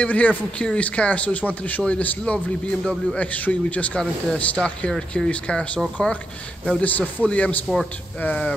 David here from Keary's Car Store. I just wanted to show you this lovely BMW X3 we just got into stock here at Keary's Car Store Cork. Now this is a fully M Sport uh,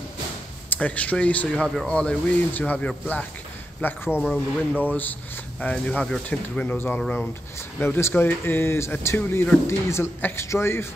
X3 so you have your all wheels, you have your black black chrome around the windows and you have your tinted windows all around. Now this guy is a 2 litre diesel X-Drive.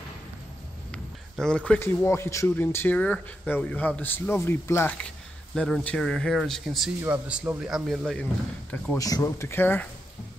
Now I'm going to quickly walk you through the interior. Now you have this lovely black leather interior here as you can see you have this lovely ambient lighting that goes throughout the car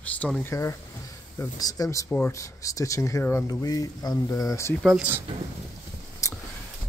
stunning car. You have this M Sport stitching here on the wheel and the seatbelts.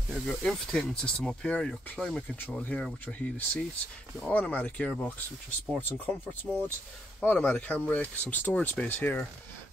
You have your infotainment system up here, your climate control here with your heated seats, your automatic airbox with your sports and comforts modes, automatic handbrake, some storage space here,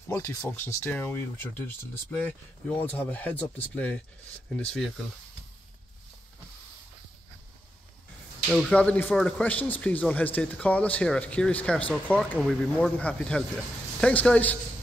multifunction steering wheel with your digital display. You also have a heads-up display in this vehicle. Now, if you have any further questions, please don't hesitate to call us here at Car Store Cork and we'll be more than happy to help you. Thanks, guys.